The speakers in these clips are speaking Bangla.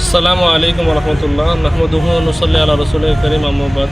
আসসালামু আলাইকুম রহমতুল্লাহ। মাহমুদুহ নসল্লি আল্লাহ রসুল করিম আহমবাদ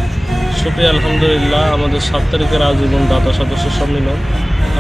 শুক্রিয়া আলহামদুলিল্লাহ, আমাদের সাত তারিখের আজীবন দাতা সদস্য সম্মেলন।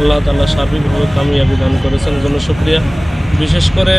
আল্লাহ তাল্লাহ সার্বিকভাবে কামিয়াবি দান করেছেন জন্য শুক্রিয়া। বিশেষ করে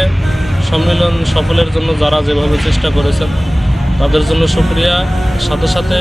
সম্মেলন সফলের জন্য যারা যেভাবে চেষ্টা করেছেন, তাদের জন্য শুক্রিয়া। সাথে সাথে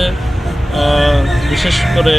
বিশেষ করে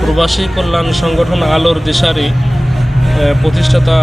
প্রবাসী কল্যাণ সংগঠন আলোর দিশারি প্রতিষ্ঠাতা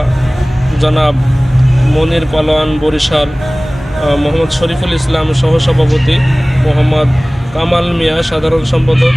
জনাব মনির পালোয়ান, বরিশাল মোহাম্মদ শরীফুল ইসলাম সহসভাপতি মোহাম্মদ কামাল মিয়া, সাধারণ সম্পাদক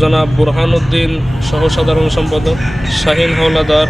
জনাব বুরহানুদ্দিন সহ সাধারণ সম্পাদক শাহিন হাওলাদার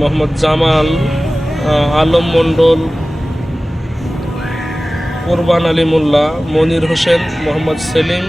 মোহাম্মদ জামাল আলম মণ্ডল, কোরবান আলী মোল্লা, মনির হোসেন, মোহাম্মদ সেলিম,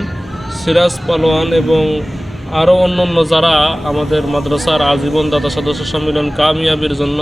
সিরাজ পালোয়ান এবং আরও অন্যান্য যারা আমাদের মাদ্রাসার আজীবন দাতা সদস্য সম্মেলন কামিয়াবির জন্য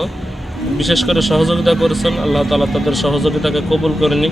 বিশেষ করে সহযোগিতা করেছেন, আল্লাহ তালা তাদের সহযোগিতাকে কবুল করেনি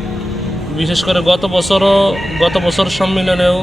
বিশেষ করে গত বছরও, গত বছর সম্মেলনেও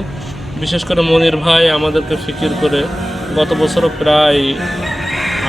বিশেষ করে মনির ভাই আমাদেরকে ফিকির করে গত বছরও প্রায়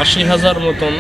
আশি হাজার মতন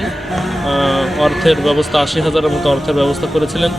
অর্থের ব্যবস্থা, আশি হাজারের মতো অর্থের ব্যবস্থা করেছিলেন।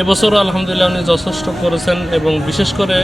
এবছরও আলহামদুলিল্লাহ উনি যথেষ্ট করেছেন এবং বিশেষ করে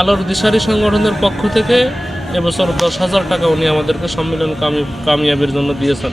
আলোর দিশারি সংগঠনের পক্ষ থেকে এবছর দশ হাজার টাকা উনি আমাদেরকে সম্মেলন কামি, কামিয়াবির জন্য দিয়েছেন।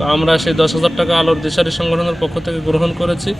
তো আমরা সেই দশ হাজার টাকা আলোর দিশারি সংগঠনের পক্ষ থেকে গ্রহণ করেছি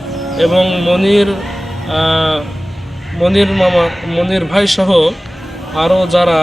এবং মনির মনির মামা, মনির ভাই সহ আরও যারা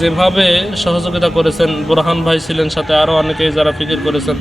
যেভাবে সহযোগিতা করেছেন, বুরহান ভাই ছিলেন সাথে আরও অনেকেই যারা ফিকির করেছেন,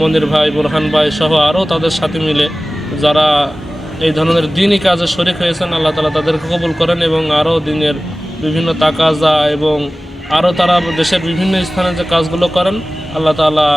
মনির ভাই, বুরহান ভাই সহ আরও তাদের সাথে মিলে যারা এই ধরনের দিনই কাজে শরিক হয়েছেন, আল্লাহ তালা তাদেরকে কবুল করেন এবং আরও দিনের বিভিন্ন তাকাজা এবং আরও তারা দেশের বিভিন্ন স্থানে যে কাজগুলো করেন, আল্লাহ তালা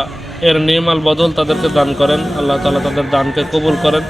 এর নিয়মাল বদল তাদেরকে দান করেন। আল্লাহ তালা তাদের দানকে কবুল করেন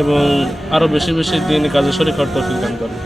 এবং আরও বেশি বেশি দিন কাজে শরীর তৌফিক দান করেন।